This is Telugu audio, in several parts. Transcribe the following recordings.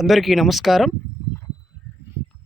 అందరికీ నమస్కారం.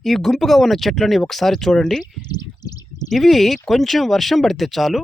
ఈ గుంపుగా ఉన్న చెట్లని ఒకసారి చూడండి. ఇవి కొంచెం వర్షం పడితే చాలు.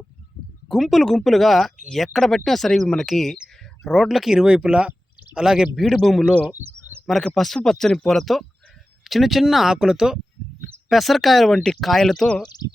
గుంపులు గుంపులుగా ఎక్కడ పెట్టినా సరే ఇవి మనకి రోడ్లకి ఇరువైపులా అలాగే బీడు భూమిలో మనకి పసుపు పచ్చని పూలతో చిన్న చిన్న ఆకులతో పెసరకాయల వంటి కాయలతో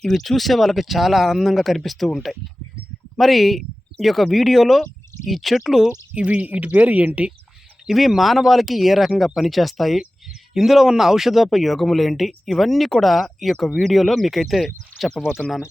ఇవి చూసే వాళ్ళకి చాలా ఆనందంగా కనిపిస్తూ ఉంటాయి. మరి ఈ యొక్క వీడియోలో ఈ చెట్లు ఇవి వీటి పేరు ఏంటి? ఇవి మానవాళికి ఏ రకంగా పనిచేస్తాయి? ఇందులో ఉన్న ఔషధోపయోగములు ఏంటి? ఇవన్నీ కూడా ఈ యొక్క వీడియోలో మీకైతే చెప్పబోతున్నాను.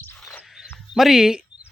మరి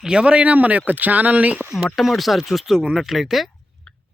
ఎవరైనా మన యొక్క ఛానల్ని మొట్టమొదటిసారి చూస్తూ ఉన్నట్లయితే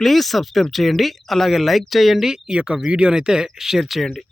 ప్లీజ్ సబ్స్క్రైబ్ చేయండి అలాగే లైక్ చేయండి ఈ యొక్క వీడియోనైతే షేర్ చేయండి.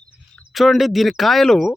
చూడండి దీని కాయలు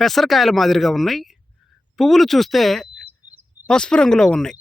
పెసరకాయల మాదిరిగా ఉన్నాయి. పువ్వులు చూస్తే పసుపు రంగులో ఉన్నాయి.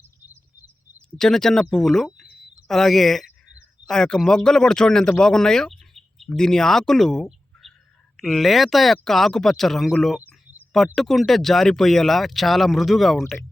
చిన్న చిన్న పువ్వులు అలాగే ఆ యొక్క మొగ్గలు కూడా చూడండి ఎంత బాగున్నాయో. దీని ఆకులు లేత యొక్క ఆకుపచ్చ రంగులో పట్టుకుంటే జారిపోయేలా చాలా మృదువుగా ఉంటాయి.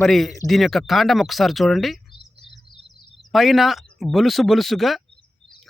మరి దీని యొక్క కాండం ఒకసారి చూడండి. పైన బొలుసు బొలుసుగా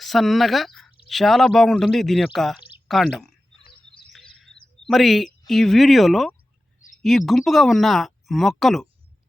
సన్నగా చాలా బాగుంటుంది దీని యొక్క కాండం. మరి ఈ వీడియోలో ఈ గుంపుగా ఉన్న మొక్కలు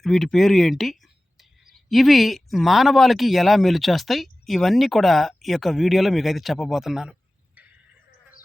వీటి పేరు ఏంటి? ఇవి మానవాళికి ఎలా మేలు చేస్తాయి? ఇవన్నీ కూడా ఈ యొక్క వీడియోలో మీకు అయితే చెప్పబోతున్నాను.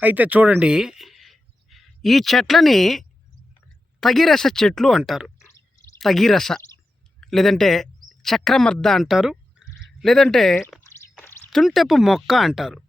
అయితే చూడండి ఈ చెట్లని తగిరస చెట్లు అంటారు. తగిరస లేదంటే చక్రమర్ద అంటారు లేదంటే తుంటెపు మొక్క అంటారు.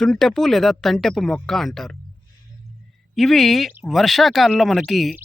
తుంటెపు లేదా తంటెపు మొక్క అంటారు. ఇవి వర్షాకాలంలో మనకి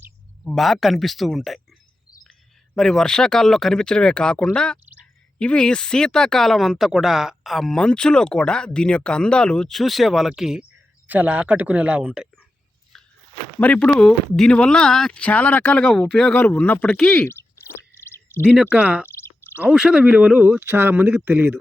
బాగా కనిపిస్తూ ఉంటాయి. మరి వర్షాకాలంలో కనిపించడమే కాకుండా ఇవి శీతాకాలం అంతా కూడా ఆ మంచులో కూడా దీని యొక్క అందాలు చూసే వాళ్ళకి చాలా ఆకట్టుకునేలా ఉంటాయి. మరి ఇప్పుడు దీనివల్ల చాలా రకాలుగా ఉపయోగాలు ఉన్నప్పటికీ దీని యొక్క ఔషధ విలువలు చాలామందికి తెలియదు.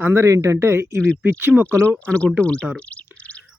అందరూ ఏంటంటే ఇవి పిచ్చి మొక్కలు అనుకుంటూ ఉంటారు.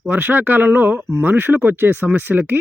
వర్షాకాలంలో మనుషులకు వచ్చే సమస్యలకి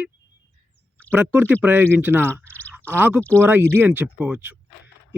ప్రకృతి ప్రయోగించిన ఆకుకూర ఇది అని చెప్పుకోవచ్చు.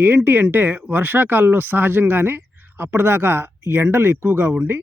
ఏంటి అంటే వర్షాకాలంలో సహజంగానే అప్పటిదాకా ఎండలు ఎక్కువగా ఉండి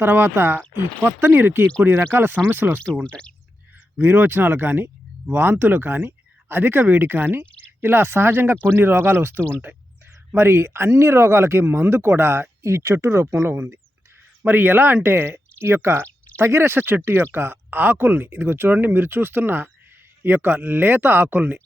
తర్వాత ఈ కొత్త నీరుకి కొన్ని రకాల సమస్యలు వస్తూ ఉంటాయి. విరోచనాలు కానీ వాంతులు కానీ అధిక వేడి కానీ ఇలా సహజంగా కొన్ని రోగాలు వస్తూ ఉంటాయి. మరి అన్ని రోగాలకి మందు కూడా ఈ చెట్టు రూపంలో ఉంది. మరి ఎలా అంటే ఈ యొక్క తగిరస చెట్టు యొక్క ఆకుల్ని ఇదిగో చూడండి మీరు చూస్తున్న ఈ యొక్క లేత ఆకుల్ని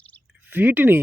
వీటిని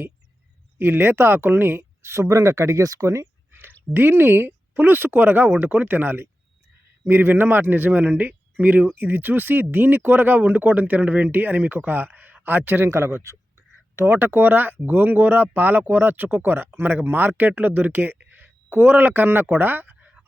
ఈ లేత ఆకుల్ని శుభ్రంగా కడిగేసుకొని దీన్ని పులుసు కూరగా వండుకొని తినాలి. మీరు విన్న మాట నిజమేనండి. మీరు ఇది చూసి దీన్ని కూరగా వండుకోవడం తినడం ఏంటి అని మీకు ఒక ఆశ్చర్యం కలగవచ్చు తోటకూర గోంగూర పాలకూర చుక్కకూర మనకు మార్కెట్లో దొరికే కూరల కన్నా కూడా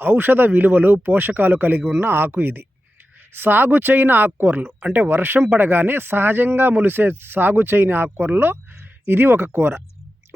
ఔషధ విలువలు పోషకాలు కలిగి ఉన్న ఆకు ఇది. సాగు చేయని ఆకుకూరలు అంటే వర్షం పడగానే సహజంగా మొలిసే సాగు చేయని ఆకుకూరల్లో ఇది ఒక కూర.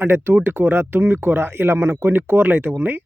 అంటే తూటి కూర తుమ్మి కూర ఇలా మన కొన్ని కూరలు అయితే ఉన్నాయి.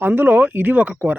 అందులో ఇది ఒక కూర.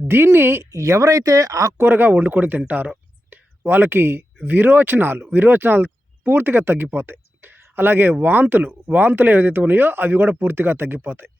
దీన్ని ఎవరైతే ఆకుకూరగా వండుకొని తింటారో వాళ్ళకి విరోచనాలు విరోచనాలు పూర్తిగా తగ్గిపోతాయి. అలాగే వాంతులు వాంతులు ఏవైతే ఉన్నాయో అవి కూడా పూర్తిగా తగ్గిపోతాయి.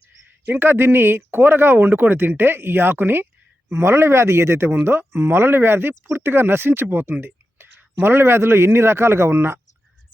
ఇంకా దీన్ని కూరగా వండుకొని తింటే ఈ ఆకుని మొలల వ్యాధి ఏదైతే ఉందో మొలల వ్యాధి పూర్తిగా నశించిపోతుంది. మొలల వ్యాధిలో ఎన్ని రకాలుగా ఉన్నా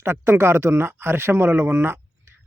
రక్తం కారుతున్న అరిషమొలలు ఉన్నా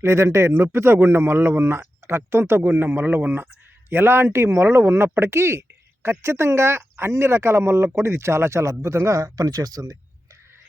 లేదంటే నొప్పితో కూడిన మొలలు ఉన్న రక్తంతో కూడిన మొలలు ఉన్న ఎలాంటి మొలలు ఉన్నప్పటికీ ఖచ్చితంగా అన్ని రకాల మొలలకు కూడా ఇది చాలా చాలా అద్భుతంగా పనిచేస్తుంది.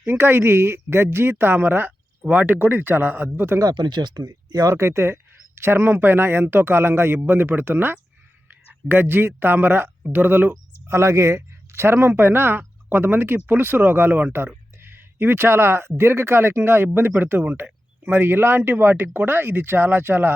ఇంకా ఇది గజ్జి తామర వాటికి కూడా ఇది చాలా అద్భుతంగా పనిచేస్తుంది. ఎవరికైతే చర్మం పైన ఎంతో కాలంగా ఇబ్బంది పెడుతున్న గజ్జి తామర దురదలు అలాగే చర్మం పైన కొంతమందికి పులుసు రోగాలు అంటారు. ఇవి చాలా దీర్ఘకాలికంగా ఇబ్బంది పెడుతూ ఉంటాయి. మరి ఇలాంటి వాటికి కూడా ఇది చాలా చాలా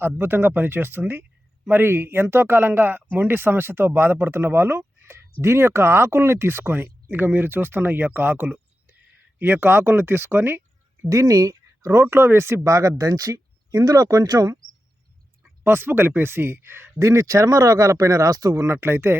అద్భుతంగా పనిచేస్తుంది. మరి ఎంతో కాలంగా మొండి సమస్యతో బాధపడుతున్న వాళ్ళు దీని యొక్క ఆకుల్ని తీసుకొని ఇక మీరు చూస్తున్న ఈ యొక్క ఆకులు ఈ యొక్క ఆకులను తీసుకొని దీన్ని రోట్లో వేసి బాగా దంచి ఇందులో కొంచెం పసుపు కలిపేసి దీన్ని చర్మ రోగాలపైన రాస్తూ ఉన్నట్లయితే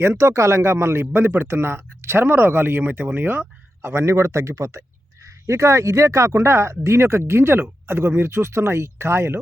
ఎంతో కాలంగా మనల్ని ఇబ్బంది పెడుతున్న చర్మ రోగాలు ఏమైతే ఉన్నాయో అవన్నీ కూడా తగ్గిపోతాయి. ఇక ఇదే కాకుండా దీని యొక్క గింజలు అదిగో మీరు చూస్తున్న ఈ కాయలు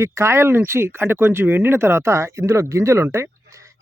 ఈ కాయల నుంచి అంటే కొంచెం ఎండిన తర్వాత ఇందులో గింజలు ఉంటాయి.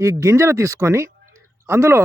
ఈ గింజలు తీసుకొని అందులో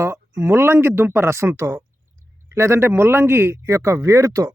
ముల్లంగి దుంప రసంతో లేదంటే ముల్లంగి యొక్క వేరుతో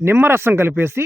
నిమ్మరసం కలిపేసి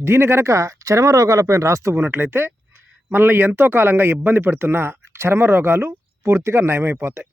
దీని కనుక చర్మ రోగాలపైన రాస్తూ ఉన్నట్లయితే మనల్ని ఎంతో కాలంగా ఇబ్బంది పెడుతున్న చర్మ రోగాలు పూర్తిగా నయమైపోతాయి.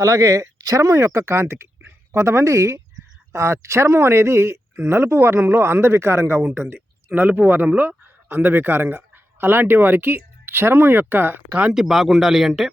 అలాగే చర్మం యొక్క కాంతికి కొంతమంది ఆ చర్మం అనేది నలుపు వర్ణంలో అందవికారంగా ఉంటుంది. నలుపు వర్ణంలో అందవికారంగా అలాంటి వారికి చర్మం యొక్క కాంతి బాగుండాలి అంటే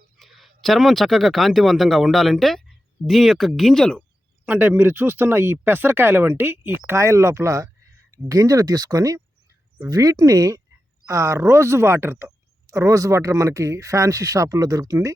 చర్మం చక్కగా కాంతివంతంగా ఉండాలంటే దీని యొక్క గింజలు అంటే మీరు చూస్తున్న ఈ పెసరకాయల వంటి ఈ కాయల లోపల గింజలు తీసుకొని వీటిని ఆ రోజు వాటర్తో రోజు వాటర్ మనకి ఫ్యాన్సీ షాపుల్లో దొరుకుతుంది.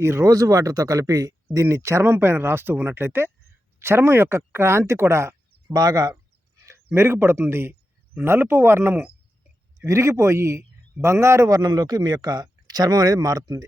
ఈ రోజు వాటర్తో కలిపి దీన్ని చర్మం పైన రాస్తూ ఉన్నట్లయితే చర్మం యొక్క కాంతి కూడా బాగా మెరుగుపడుతుంది. నలుపు వర్ణము విరిగిపోయి బంగారు వర్ణంలోకి మీ యొక్క చర్మం అనేది మారుతుంది.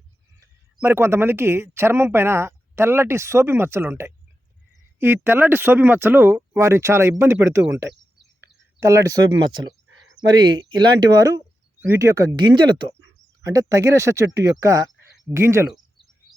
మరి కొంతమందికి చర్మం పైన తెల్లటి సోపి మచ్చలు ఉంటాయి. ఈ తెల్లటి సోపి మచ్చలు వారిని చాలా ఇబ్బంది పెడుతూ ఉంటాయి. తెల్లటి సోపి మచ్చలు. మరి ఇలాంటి వారు వీటి యొక్క గింజలతో అంటే తగిరస చెట్టు యొక్క గింజలు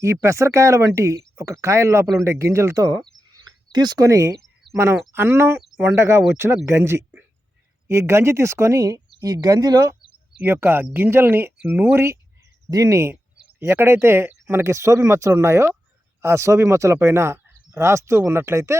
ఈ పెసరకాయల వంటి ఒక కాయల లోపల ఉండే గింజలతో తీసుకొని మనం అన్నం వండగా వచ్చిన గంజి. ఈ గంజి తీసుకొని ఈ గంజిలో ఈ యొక్క గింజల్ని నూరి దీన్ని ఎక్కడైతే మనకి సోబి మచ్చలు ఉన్నాయో ఆ సోబి మచ్చల పైన రాస్తూ ఉన్నట్లయితే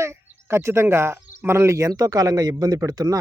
ఖచ్చితంగా మనల్ని ఎంతో కాలంగా ఇబ్బంది పెడుతున్న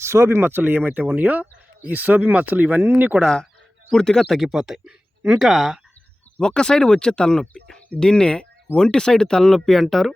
సోబి మచ్చలు ఏమైతే ఉన్నాయో ఈ సోబి మచ్చలు ఇవన్నీ కూడా పూర్తిగా తగ్గిపోతాయి. ఇంకా ఒక్క సైడ్ వచ్చే తలనొప్పి. దీన్నే ఒంటి సైడ్ తలనొప్పి అంటారు.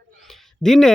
దీన్నే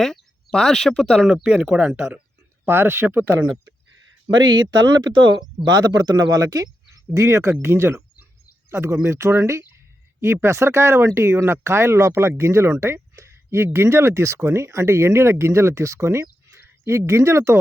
పార్శ్వపు తలనొప్పి అని కూడా అంటారు. పార్శ్వపు తలనొప్పి. మరి ఈ తలనొప్పితో బాధపడుతున్న వాళ్ళకి దీని యొక్క గింజలు. అదిగో మీరు చూడండి. ఈ పెసరకాయల వంటి ఉన్న కాయల లోపల గింజలు ఉంటాయి. ఈ గింజలు తీసుకొని అంటే ఎండిన గింజలు తీసుకొని ఈ గింజలతో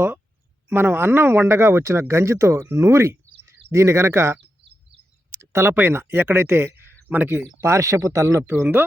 మనం అన్నం వండగా వచ్చిన గంజితో నూరి దీని గనక తలపైన ఎక్కడైతే మనకి పార్శ్వపు తలనొప్పి ఉందో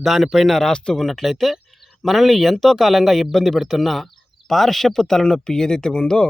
దానిపైన రాస్తూ ఉన్నట్లయితే మనల్ని ఎంతో కాలంగా ఇబ్బంది పెడుతున్న పార్శ్వపు తలనొప్పి ఏదైతే ఉందో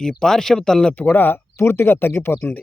ఈ పార్శ్వపు తలనొప్పి కూడా పూర్తిగా తగ్గిపోతుంది.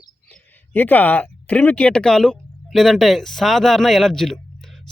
ఇక క్రిమి కీటకాలు లేదంటే సాధారణ ఎలర్జీలు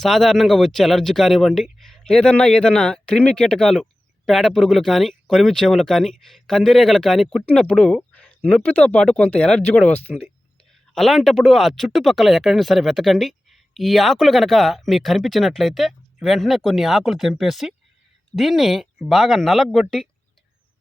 సాధారణంగా వచ్చే ఎలర్జీ కానివ్వండి లేదన్నా ఏదన్నా క్రిమి కీటకాలు పేడ పురుగులు కానీ కొరిమి చేమలు కానీ కందిరీగలు కానీ కుట్టినప్పుడు నొప్పితో పాటు కొంత ఎలర్జీ కూడా వస్తుంది. అలాంటప్పుడు ఆ చుట్టుపక్కల ఎక్కడైనా సరే వెతకండి. ఈ ఆకులు కనుక మీకు కనిపించినట్లయితే వెంటనే కొన్ని ఆకులు తెంపేసి దీన్ని బాగా నలగొట్టి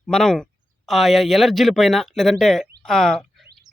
మనం ఆ ఎలర్జీల పైన లేదంటే ఆ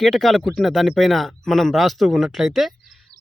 కీటకాలు కుట్టిన దానిపైన మనం రాస్తూ ఉన్నట్లయితే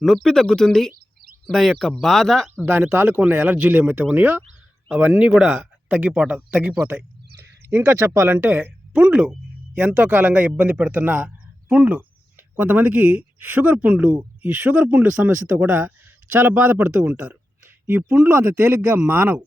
నొప్పి తగ్గుతుంది. దాని యొక్క బాధ దాని తాలూకు ఉన్న ఎలర్జీలు ఏమైతే ఉన్నాయో అవన్నీ కూడా తగ్గిపోట తగ్గిపోతాయి. ఇంకా చెప్పాలంటే పుండ్లు ఎంతో కాలంగా ఇబ్బంది పెడుతున్న పుండ్లు. కొంతమందికి షుగర్ పుండ్లు ఈ షుగర్ పుండ్లు సమస్యతో కూడా చాలా బాధపడుతూ ఉంటారు. ఈ పుండ్లు అంత తేలిగ్గా మానవు.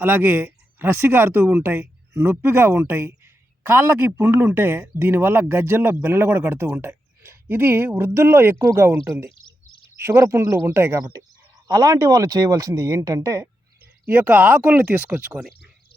అలాగే రసిగారుతూ ఉంటాయి నొప్పిగా ఉంటాయి. కాళ్ళకి పుండ్లు ఉంటే దీనివల్ల గజ్జల్లో బిల్లలు కూడా కడుతూ ఉంటాయి. ఇది వృద్ధుల్లో ఎక్కువగా ఉంటుంది. షుగర్ పుండ్లు ఉంటాయి కాబట్టి. అలాంటి వాళ్ళు చేయవలసింది ఏంటంటే ఈ యొక్క ఆకుల్ని తీసుకొచ్చుకొని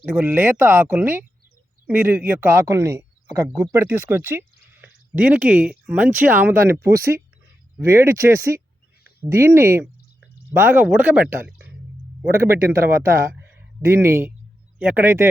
ఇదిగో లేత ఆకుల్ని మీరు ఈ యొక్క ఆకుల్ని ఒక గుప్పెడు తీసుకొచ్చి దీనికి మంచి ఆముదాన్ని పూసి వేడి చేసి దీన్ని బాగా ఉడకబెట్టాలి. ఉడకబెట్టిన తర్వాత దీన్ని ఎక్కడైతే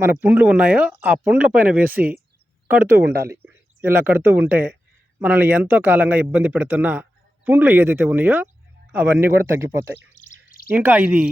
మన పుండ్లు ఉన్నాయో ఆ పుండ్ల పైన వేసి కడుతూ ఉండాలి. ఇలా కడుతూ ఉంటే మనల్ని ఎంతో కాలంగా ఇబ్బంది పెడుతున్న పుండ్లు ఏదైతే ఉన్నాయో అవన్నీ కూడా తగ్గిపోతాయి. ఇంకా ఇది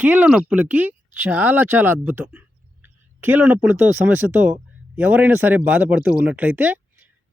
కీళ్ళ నొప్పులకి చాలా చాలా అద్భుతం. కీళ్ళ నొప్పులతో సమస్యతో ఎవరైనా సరే బాధపడుతూ ఉన్నట్లయితే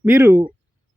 మీరు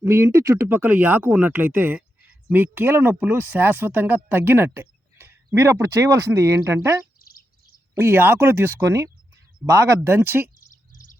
మీ ఇంటి చుట్టుపక్కల యాకు ఉన్నట్లయితే మీ కీళ్ళ నొప్పులు శాశ్వతంగా తగ్గినట్టే. మీరు అప్పుడు చేయవలసింది ఏంటంటే ఈ ఆకులు తీసుకొని బాగా దంచి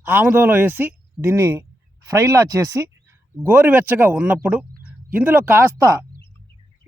ఆముదంలో వేసి దీన్ని ఫ్రైలా చేసి గోరువెచ్చగా ఉన్నప్పుడు ఇందులో కాస్త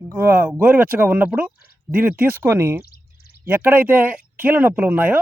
గో- గోరువెచ్చగా ఉన్నప్పుడు దీన్ని తీసుకొని ఎక్కడైతే కీళ్ళ నొప్పులు ఉన్నాయో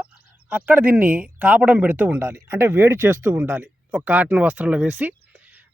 అక్కడ దీన్ని కాపడం పెడుతూ ఉండాలి. అంటే వేడి చేస్తూ ఉండాలి. ఒక కాటన్ వస్త్రంలో వేసి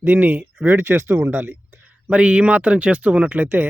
దీన్ని వేడి చేస్తూ ఉండాలి. మరి ఈ మాత్రం చేస్తూ ఉన్నట్లయితే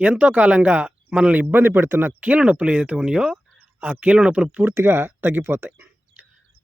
ఎంతో కాలంగా మనల్ని ఇబ్బంది పెడుతున్న కీళ్ళ నొప్పులు ఏదైతే ఉన్నాయో ఆ కీళ్ళ నొప్పులు పూర్తిగా తగ్గిపోతాయి.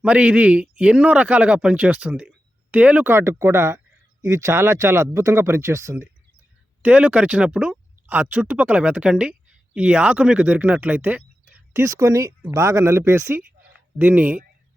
మరి ఇది ఎన్నో రకాలుగా పనిచేస్తుంది. తేలు కాటుకు కూడా ఇది చాలా చాలా అద్భుతంగా పనిచేస్తుంది. తేలు కరిచినప్పుడు ఆ చుట్టుపక్కల వెతకండి. ఈ ఆకు మీకు దొరికినట్లయితే తీసుకొని బాగా నలిపేసి దీన్ని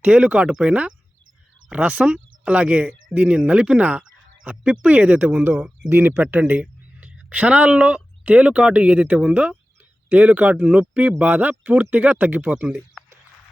తేలుకాటు పైన రసం అలాగే దీన్ని నలిపిన ఆ పిప్పు ఏదైతే ఉందో దీన్ని పెట్టండి. క్షణాల్లో తేలుకాటు ఏదైతే ఉందో తేలుకాటు నొప్పి బాధ పూర్తిగా తగ్గిపోతుంది.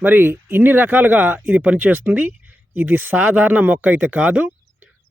మరి ఇన్ని రకాలుగా ఇది పనిచేస్తుంది. ఇది సాధారణ మొక్క అయితే కాదు.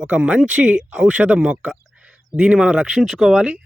ఒక మంచి ఔషధ మొక్క. దీన్ని మనం రక్షించుకోవాలి.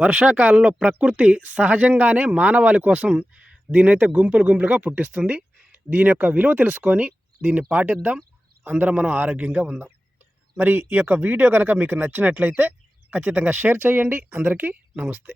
వర్షాకాలంలో ప్రకృతి సహజంగానే మానవాళి కోసం దీనైతే గుంపులు గుంపులుగా పుట్టిస్తుంది. దీని యొక్క విలువ తెలుసుకొని దీన్ని పాటిద్దాం. అందరం మనం ఆరోగ్యంగా ఉందాం. మరి ఈ యొక్క వీడియో కనుక మీకు నచ్చినట్లయితే ఖచ్చితంగా షేర్ చేయండి. అందరికీ నమస్తే.